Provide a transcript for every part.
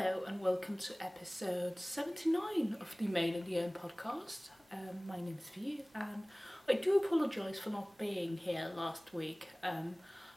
Hello and welcome to episode 79 of the Made in the Own podcast. Um, my name is Vi and I do apologise for not being here last week. Um,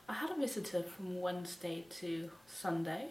I had a visitor from Wednesday to Sunday.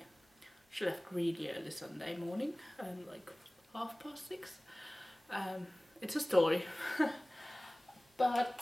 She left really early Sunday morning, um, like half past six. Um, it's a story. but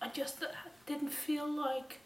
I just didn't feel like,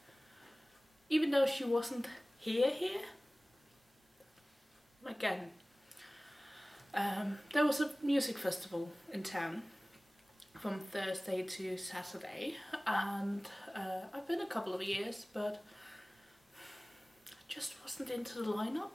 even though she wasn't here here, again, um, there was a music festival in town from Thursday to Saturday and uh, I've been a couple of years but I just wasn't into the lineup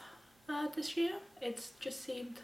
uh, this year. It just seemed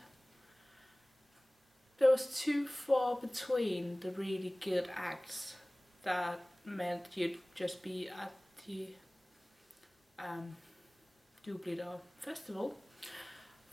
there was too far between the really good acts that meant you'd just be at the um, Dublidar festival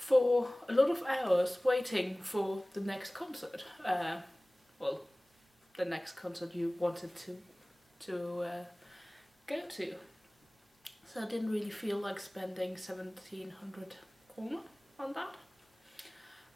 for a lot of hours waiting for the next concert. Uh, well, the next concert you wanted to to uh, go to. So I didn't really feel like spending 1700 krona on that.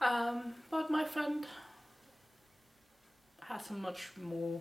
Um, but my friend has a much more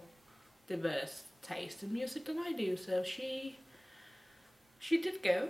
diverse taste in music than I do, so she she did go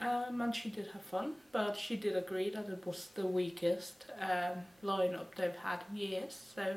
um, and she did have fun, but she did agree that it was the weakest um, lineup they've had in years, so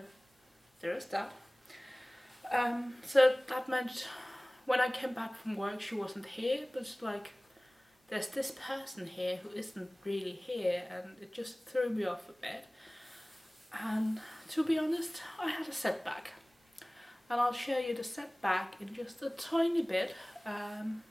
there is that. Um, so that meant when I came back from work she wasn't here, but it's like there's this person here who isn't really here and it just threw me off a bit. And to be honest, I had a setback. And I'll show you the setback in just a tiny bit. Um,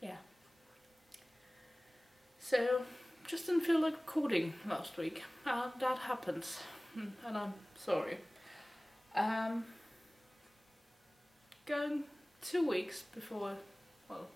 yeah. So, just didn't feel like recording last week. Uh, that happens, hmm, and I'm sorry. Um, going two weeks before, well,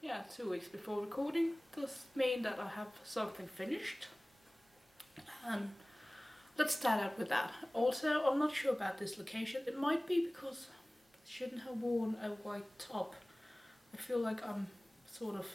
yeah, two weeks before recording does mean that I have something finished. And let's start out with that. Also, I'm not sure about this location. It might be because I shouldn't have worn a white top I feel like I'm sort of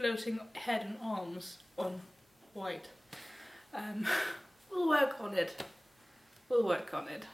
floating head and arms on white. Um, we'll work on it. We'll work on it.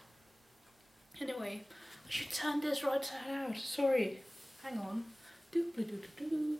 Anyway, I should turn this right side out. Sorry. Hang on. Doo -doo -doo -doo -doo.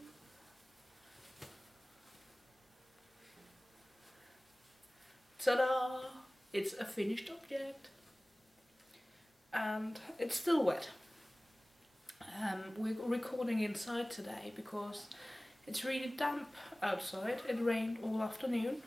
Ta-da! It's a finished object. And it's still wet. Um, we're recording inside today because it's really damp outside. It rained all afternoon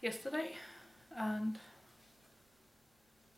yesterday and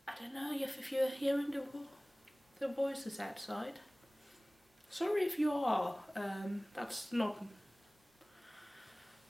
I don't know if, if you're hearing the, the voices outside. Sorry if you are, um, that's not...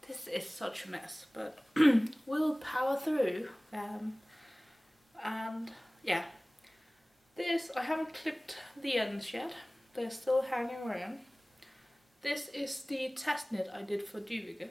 This is such a mess, but we'll power through. Um, and yeah, this, I haven't clipped the ends yet. They're still hanging around. This is the test knit I did for Dieuwke.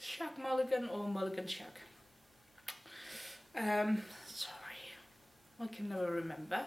Shack Mulligan or Mulligan Shack. Um, sorry, I can never remember.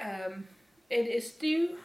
Um, it is due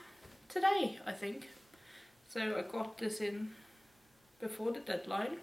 today, I think. So I got this in before the deadline.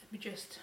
Let me just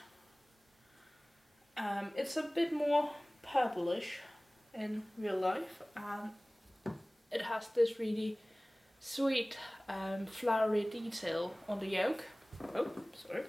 um, it's a bit more purplish in real life and it has this really sweet um, flowery detail on the yoke. Oh, sorry.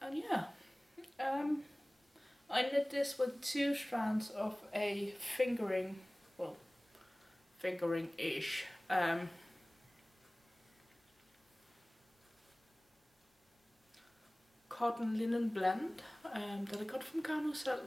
And yeah, um, I knit this with two strands of a fingering, well, fingering-ish um, cotton linen blend um, that I got from Garnocell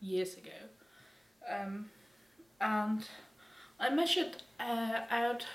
years ago. Um, and I measured uh, out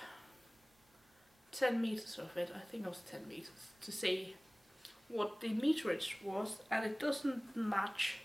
10 meters of it, I think it was 10 meters, to see what the meterage was and it doesn't match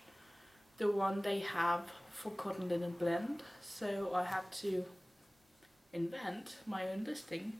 the one they have for cotton linen blend. So I had to invent my own listing.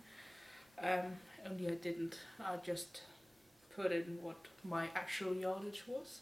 Um, only I didn't. I just put in what my actual yardage was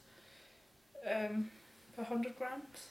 um, per 100 grams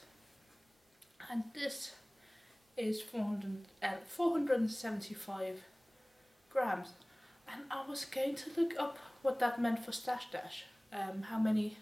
and this is 400, uh, 475 grams. And I was going to look up what that meant for Stash Dash, um, how many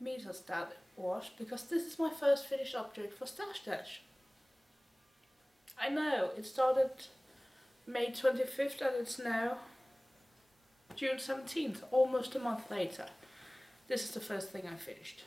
meters that was, because this is my first finished object for Stash Dash. I know, it started May 25th and it's now June 17th, almost a month later. This is the first thing I finished.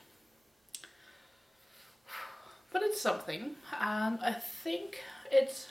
But it's something, and I think it's,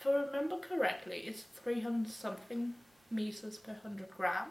if I remember correctly, it's 300 something meters per 100 gram.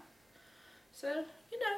So, you know,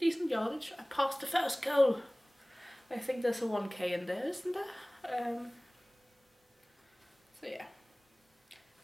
decent yardage. I passed the first goal. I think there's a 1k in there, isn't there? Um, so yeah.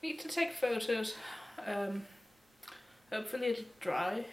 Need to take photos. Um, hopefully it'll dry.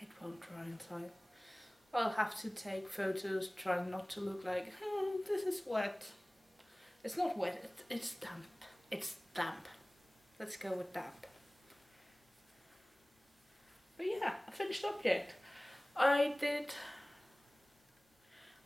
It won't dry in time. I'll have to take photos trying not to look like, hmm, this is wet. It's not wet, it's damp. It's damp. Let's go with damp. But yeah, a finished object. I did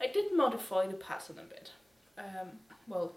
I did modify the pattern a bit. Um, well,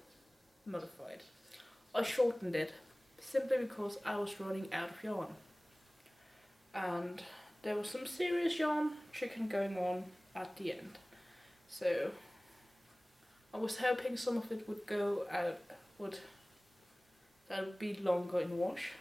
modified. I shortened it simply because I was running out of yarn. And there was some serious yarn chicken going on at the end. So I was hoping some of it would go out, would that would be longer in wash.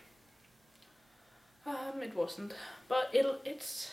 Um, it wasn't, but it'll it's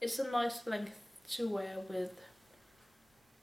it's a nice length to wear with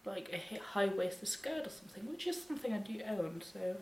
like a high waisted skirt or something, which is something I do own. So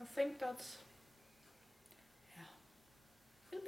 I think that's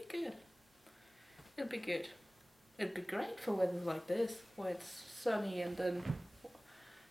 good. It'll be good. It'd be great for weather like this, where it's sunny and then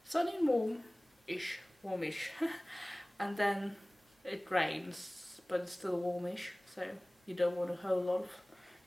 sunny and warm-ish, warmish, and then it rains, but it's still warmish, so you don't want a whole lot of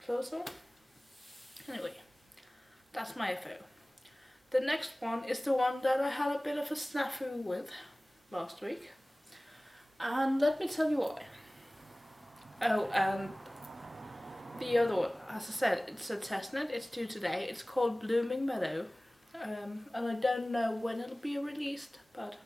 clothes on. Anyway, that's my FO. The next one is the one that I had a bit of a snafu with last week. And let me tell you why. Oh, and the other one, as I said, it's a test knit, it's due today. It's called Blooming Meadow. Um, and I don't know when it'll be released, but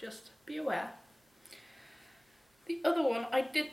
just be aware. The other one, I did,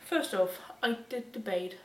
first off, I did debate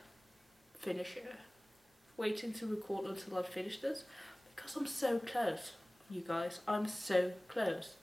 finish it, waiting to record until I finish this, because I'm so close, you guys, I'm so close.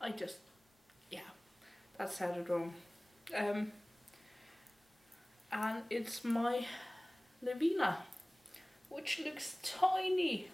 I just that sounded wrong. Um, and it's my Levina, which looks tiny.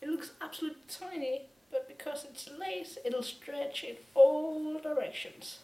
It looks absolutely tiny, but because it's lace, it'll stretch in all directions.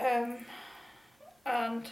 Um, and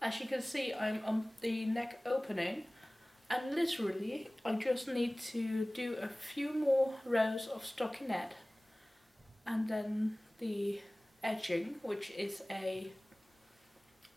as you can see, I'm on the neck opening and literally I just need to do a few more rows of stockinette and then the edging, which is a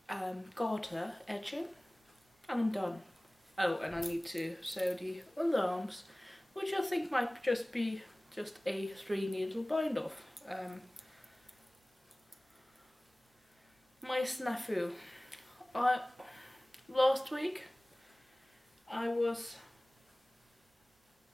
um, garter edging, and I'm done. Oh, and I need to sew the alarms, which I think might just be just a three needle bind off. Um, my snafu. I last week I was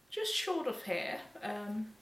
just short of hair. Um,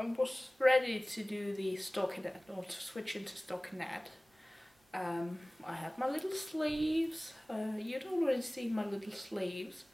I was ready to do the stockinette or to switch into stockinette. Um, I had my little sleeves. Uh, you'd already seen my little sleeves.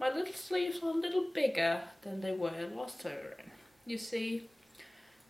My little sleeves are a little bigger than they were last time. You see,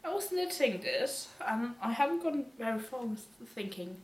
I was knitting this and I haven't gone very far with thinking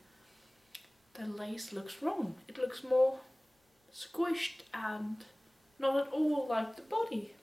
the lace looks wrong. It looks more squished and not at all like the body.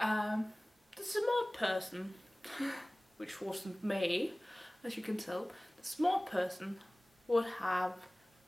Um, the smart person, which wasn't me, as you can tell, the smart person would have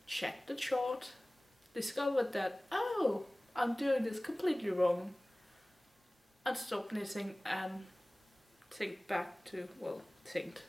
checked the chart, discovered that, oh, I'm doing this completely wrong, and stop knitting and think back to, well, think,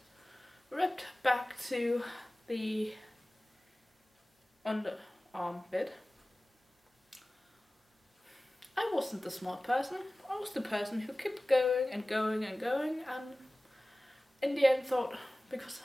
ripped back to the underarm bit. I wasn't the smart person. I was the person who kept going and going and going and in the end thought, because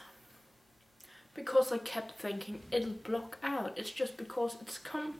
because I kept thinking it'll block out. It's just because it's come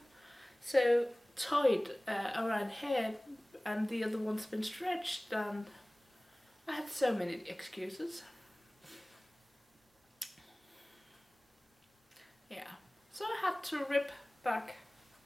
so tight uh, around here and the other one's been stretched and I had so many excuses. Yeah, so I had to rip back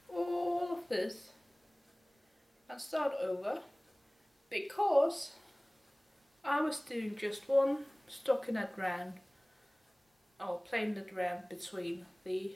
all of this and start over because I was doing just one stockinette round or plaited round between the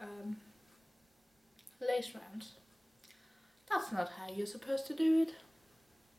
um, lace rounds. That's not how you're supposed to do it.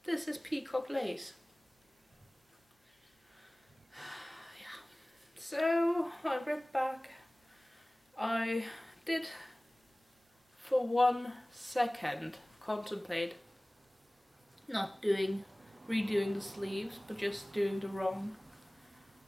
This is peacock lace. yeah. So I ripped back. I did for one second contemplate not doing redoing the sleeves but just doing the wrong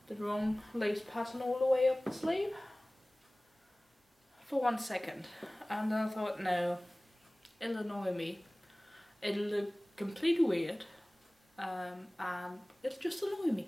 the wrong lace pattern all the way up the sleeve. For one second. And then I thought no it'll annoy me. It'll look completely weird um, and it'll just annoy me.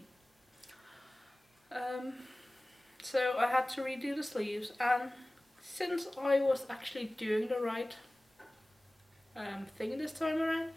Um, so I had to redo the sleeves and since I was actually doing the right um, thing this time around.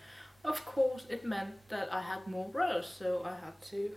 Of course it meant that I had more rows so I had to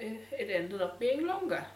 it, it ended up being longer.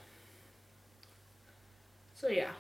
So yeah.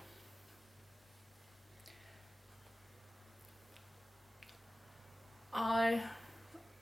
I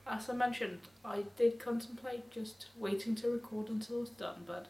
as I mentioned I did contemplate just waiting to record until it was done but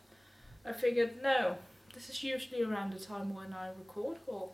I figured no this is usually around the time when I record or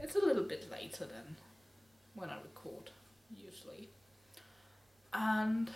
it's a little bit later than when I record, usually. And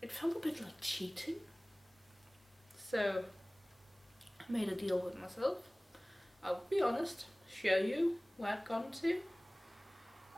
it felt a bit like cheating. So I made a deal with myself. I'll be honest, show you where I've gone to,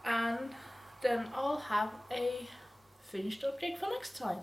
and then I'll have a finished object for next time.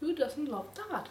Who doesn't love that?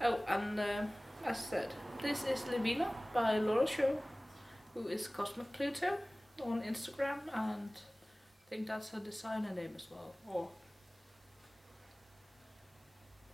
Oh, and uh, as said, this is Levina by Laura Chau, who is Cosmic Pluto on Instagram and I think that's her designer name as well. Or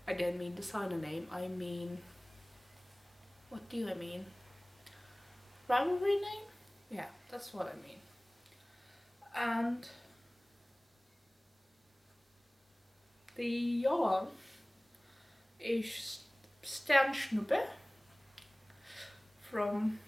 I didn't mean designer name, I mean what do I mean? Ravelry name? Yeah, that's what I mean. And the yarn is Sternschnuppe from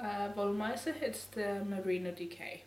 uh, Wollmeise, it's the Merino DK.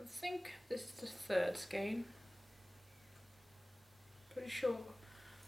I think this is the third skein. Pretty sure.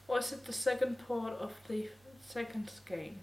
Or is it the second part of the second skein?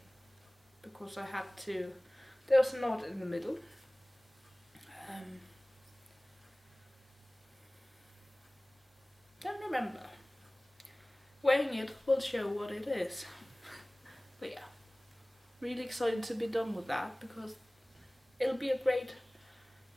Because I had to, there was a knot in the middle. Um, don't remember. Weighing it will show what it is. but yeah really excited to be done with that because it'll be a great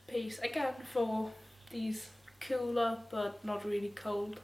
piece again for these cooler but not really cold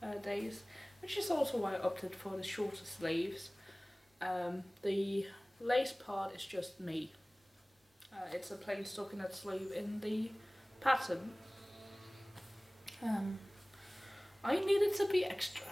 uh, days which is also why I opted for the shorter sleeves. Um, the lace part is just me. Uh, it's a plain stockinette sleeve in the pattern. Um, I needed to be extra.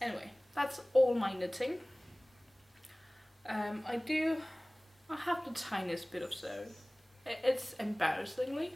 Anyway, that's all my knitting. Um, I do, I have the tiniest bit of sewing. It's embarrassingly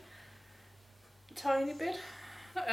tiny bit,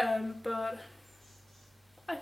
um, but I,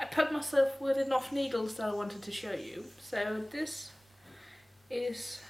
I put myself with enough needles that I wanted to show you. So this is,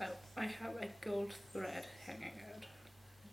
oh, I have a gold thread hanging out.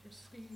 You see,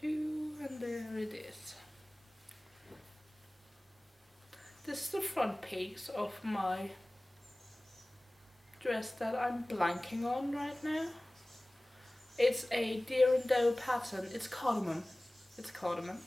do, and there it is. This is the front piece of my dress that I'm blanking on right now. It's a deer and doe pattern. It's cardamom. It's cardamom.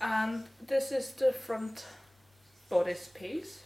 And this is the front bodice piece.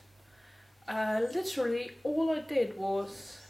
Uh, literally all I did was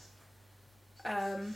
um,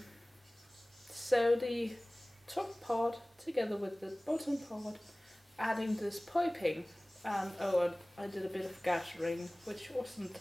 sew the top part together with the bottom part, adding this piping. And oh, I did a bit of gathering, which wasn't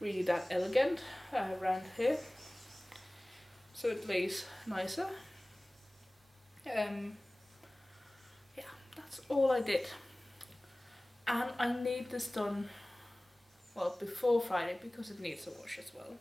really that elegant uh, around here. So it lays nicer. Um, yeah that's all I did. And I need this done well before Friday because it needs a wash as well.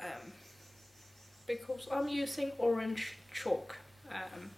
Um, because I'm using orange chalk um,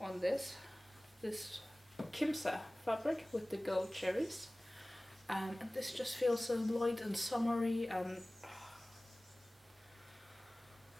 on this this Kimsa fabric with the gold cherries um, and this just feels so light and summery and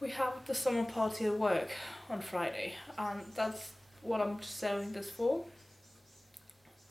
we have the summer party at work on Friday and that's what I'm sewing this for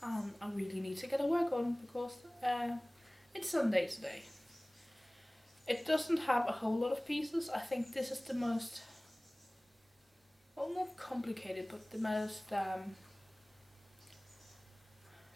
and I really need to get a work on because uh, it's Sunday today. It doesn't have a whole lot of pieces. I think this is the most, well not complicated, but the most um,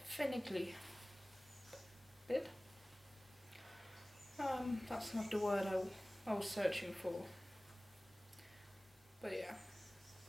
finicky Um, that's not the word I, I was searching for. But yeah,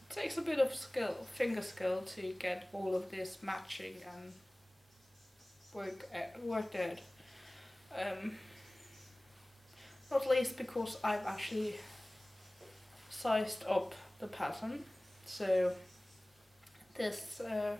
it takes a bit of skill, finger skill to get all of this matching and work uh, worked out. Um, not least because I've actually sized up the pattern, so this uh,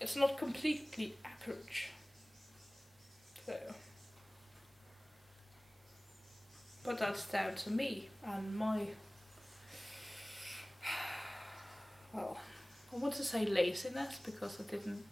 it's not completely accurate. So, but that's down to me and my well, I want to say laziness because I didn't,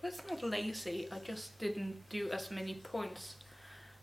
but it's not lazy, I just didn't do as many points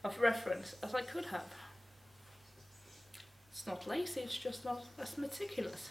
of reference as I could have. It's not lazy, it's just not as meticulous.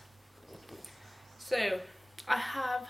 So, I have,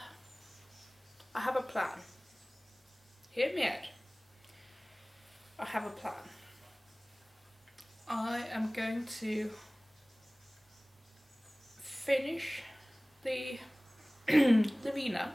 I have a plan. Hear me out. I have a plan. I am going to finish the the vina,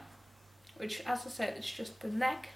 which as I said it's just the neck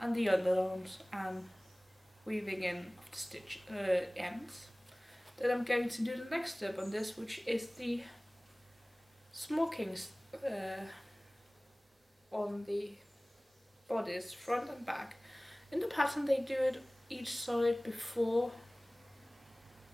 and the underarms and weaving in the stitch uh, ends. Then I'm going to do the next step on this, which is the smockings uh, on the bodies, front and back. In the pattern they do it each side before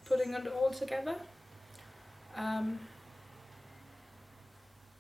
putting it all together. Um,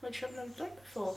which I've never done before.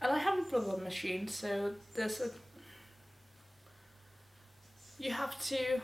And I have a brother machine, so there's a you have to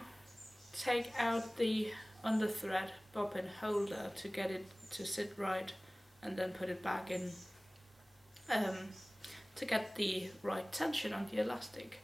take out the under thread bobbin holder to get it to sit right and then put it back in um, to get the right tension on the elastic.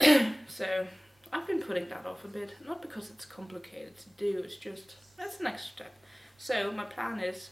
so I've been putting that off a bit, not because it's complicated to do, it's just, that's the next step. So my plan is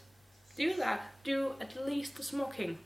do that, do at least the smocking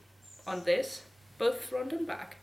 on this, both front and back.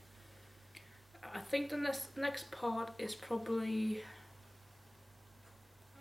I think the next, next part is probably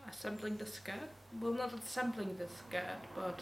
assembling the skirt. Well, not assembling the skirt, but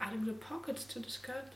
adding the pockets to the skirt.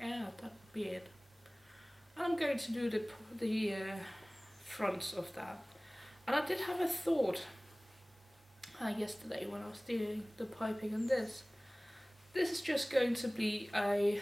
Yeah, that would be it. I'm going to do the, the uh, fronts of that and I did have a thought uh, yesterday when I was doing the piping on this. This is just going to be a...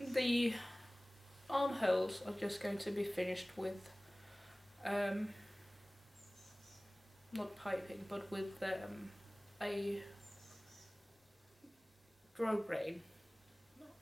The armholes are just going to be finished with um, not piping but with um, a grosgrain,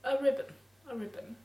a ribbon, a ribbon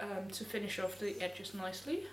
um, to finish off the edges nicely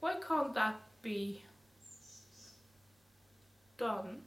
why can't that be done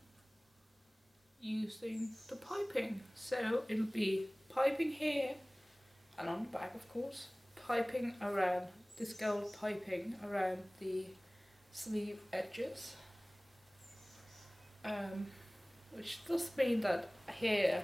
using the piping? So it'll be piping here and on the back of course, piping around, this gold piping around the sleeve edges. Um, which does mean that here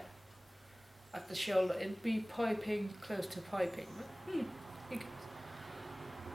at the shoulder it'd be piping close to piping. Hmm,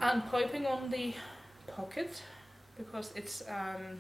and piping on the pocket because it's um,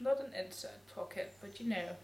not an insert pocket but you know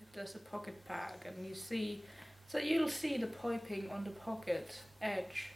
if there's a pocket bag and you see so you'll see the piping on the pocket edge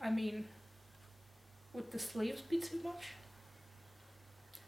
I mean would the sleeves be too much?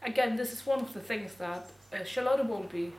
Again this is one of the things that uh, Charlotte won't be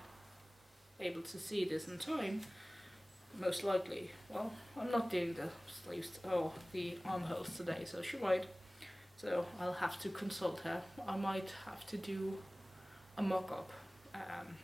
able to see this in time most likely. Well, I'm not doing the sleeves or the armholes today, so she might. So I'll have to consult her. I might have to do a mock-up um,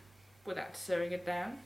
without sewing it down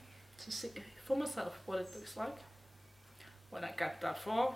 to see for myself what it looks like when I get that far.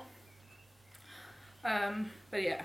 Um, but yeah,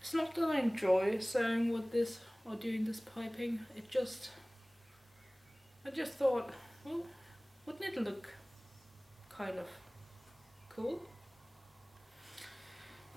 it's not that I enjoy sewing with this or doing this piping, it just, I just thought, well, wouldn't it look kind of cool?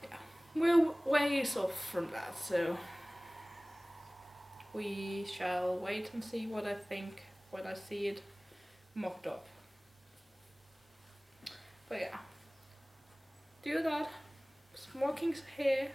Yeah, we're ways off from that, so we shall wait and see what I think when I see it mocked up. But yeah, do that, smoking's here,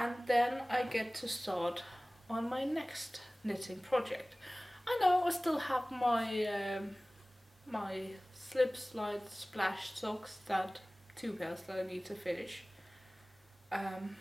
and then I get to start on my next knitting project. I know I still have my um, my slip slide splash socks that two pairs that I need to finish. Um,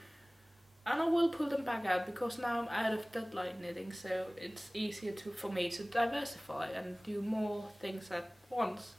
and I will pull them back out because now I'm out of deadline knitting so it's easier to for me to diversify and do more things at once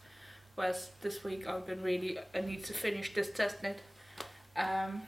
whereas this week I've been really I need to finish this test knit um,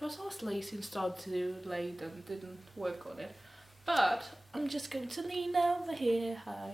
because I was lazy and started to late and didn't work on it but I'm just going to lean over here hi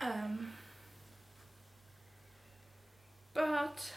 um, but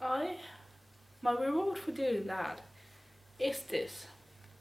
I my reward for doing that is this.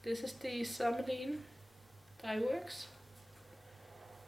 This is the Sammelin Dyeworks.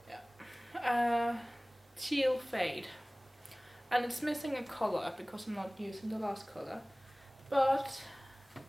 Yeah. Uh, teal fade. And it's missing a color because I'm not using the last color. But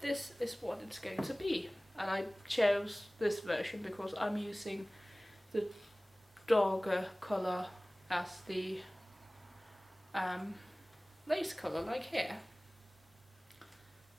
this is what it's going to be. And I chose this version because I'm using the darker color as the um, lace color like here.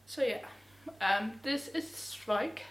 So yeah, um, this is Strike.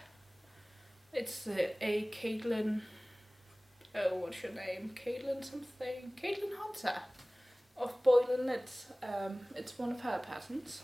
It's uh, a Caitlin, oh what's your name? Caitlin something? Caitlin Hunter of Boyland Knits. Um, it's one of her patterns.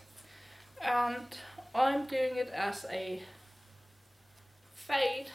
And I'm doing it as a fade,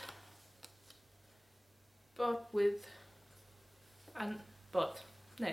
but with, and, but, no.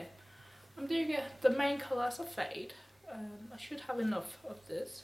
I'm doing it, the main colour as a fade. Um, I should have enough of this.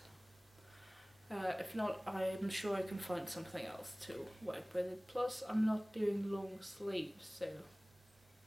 Uh, if not, I'm sure I can find something else to work with it. Plus, I'm not doing long sleeves, so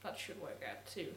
that should work out too.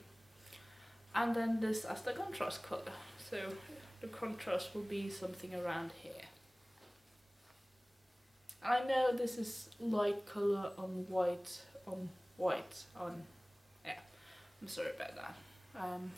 And then this as the contrast colour. So the contrast will be something around here. I know this is light colour on white, on white, on, yeah, I'm sorry about that. Um,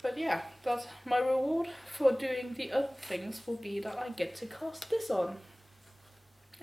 but yeah, that's my reward for doing the other things will be that I get to cast this on.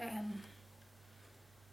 Um,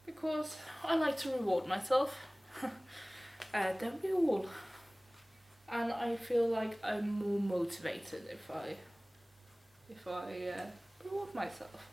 because I like to reward myself. uh, don't we all? And I feel like I'm more motivated if I if I uh, reward myself.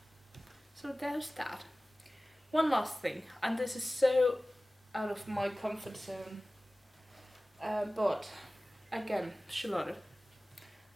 So there's that. One last thing, and this is so out of my comfort zone, uh, but again, Charlotte,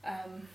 um,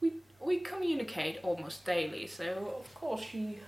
we we communicate almost daily, so of course she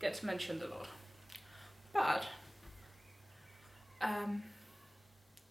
gets mentioned a lot. But um,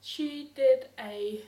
she did a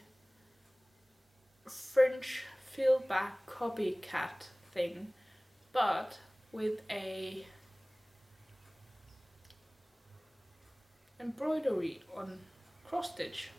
French fieldback copycat thing, but with a embroidery on cross stitch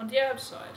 on the outside.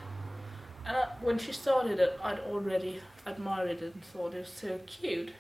And I, when she started it, I'd already admired it and thought it was so cute.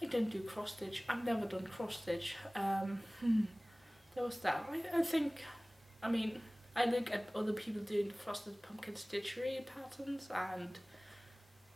I didn't do cross stitch. I've never done cross stitch. Um, hmm, there was that. I, I think, I mean, I look at other people doing frosted pumpkin stitchery patterns and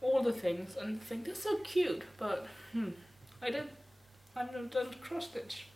all the things and think they're so cute, but hmm, I don't, I've never done cross stitch.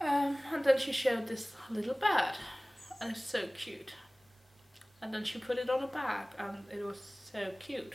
Um, and then she showed this little bird and it's so cute. And then she put it on a bag and it was so cute.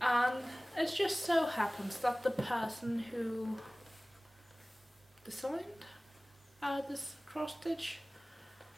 And it just so happens that the person who designed uh, this cross stitch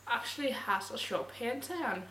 actually has a shop here in town.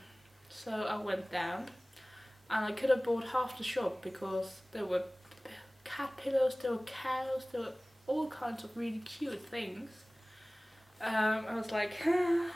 So I went down and I could have bought half the shop because there were cat pillows, there were cows, there were all kinds of really cute things um, I was like, I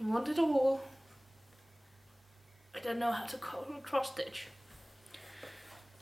want it all. I don't know how to cross stitch.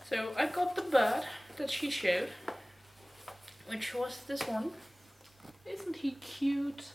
So I got the bird that she showed, which was this one. Isn't he cute?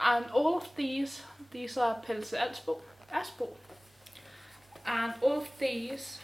And all of these, these are Pelse Asboe, Asboe. And all of these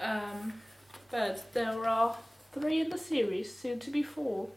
um, birds, there are three in the series, soon to be four.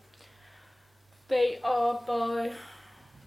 They are by,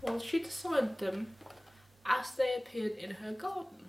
well, she designed them as they appeared in her garden.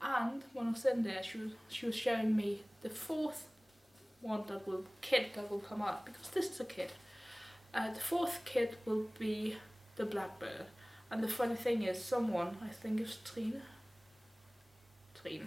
And when I was in there, she was, she was showing me the fourth one that will, kid that will come out, because this is a kid. Uh, the fourth kid will be the blackbird. And the funny thing is, someone, I think it's Trine, Trine,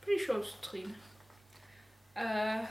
pretty sure it's Trine, uh,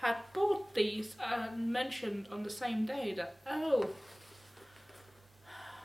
had bought these and mentioned on the same day that, oh,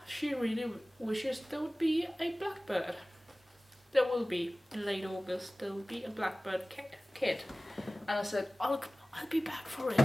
she really wishes there would be a blackbird. There will be, in late August, there will be a blackbird kid. And I said, I'll, I'll be back for it.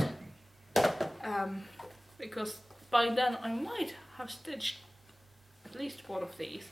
Um, because by then I might have stitched at least one of these.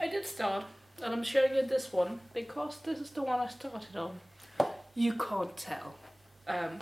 I did start, and I'm showing you this one because this is the one I started on. You can't tell. Um,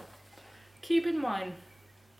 keep in mind,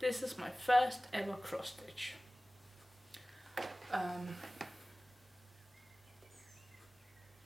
this is my first ever cross stitch. Um,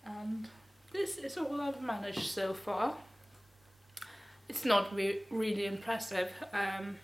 and this is all I've managed so far. It's not re really impressive. Um,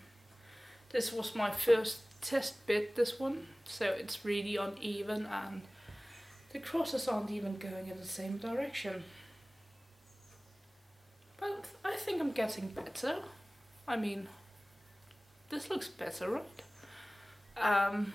this was my first test bit, this one, so it's really uneven and the crosses aren't even going in the same direction. But I think I'm getting better. I mean, this looks better, right? Um,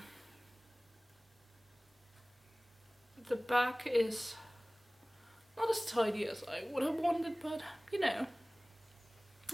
the back is not as tidy as I would have wanted, but you know,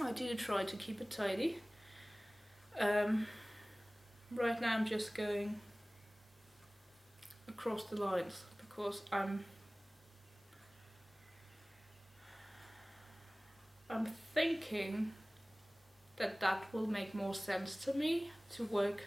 I do try to keep it tidy. Um, right now I'm just going across the lines because I'm I'm thinking that that will make more sense to me to work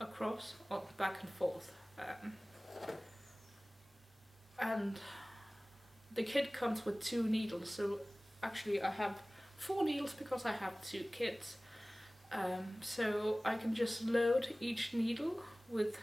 across or back and forth. Um, and the kit comes with two needles. So actually I have four needles because I have two kits um, so I can just load each needle with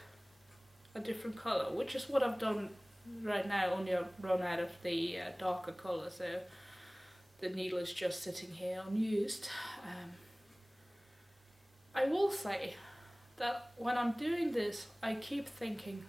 a different color, which is what I've done right now, only I've run out of the uh, darker color, so the needle is just sitting here unused. Um, I will say that when I'm doing this, I keep thinking,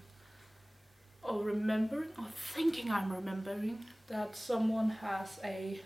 or remembering, or thinking I'm remembering, that someone has a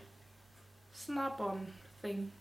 snap-on thing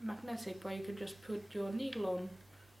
magnetic where you could just put your needle on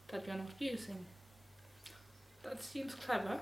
that you're not using. That seems clever.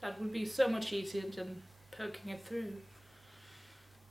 That would be so much easier than poking it through.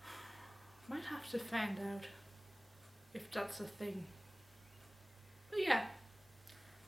Might have to find out if that's a thing. But yeah,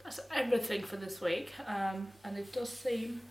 that's everything for this week. Um, and it does seem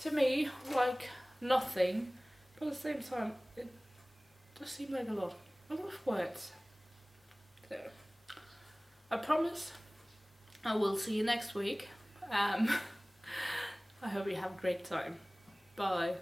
to me like nothing, but at the same time, it does seem like a lot. A lot of words. So. I promise I will see you next week. Um, I hope you have a great time. Bye.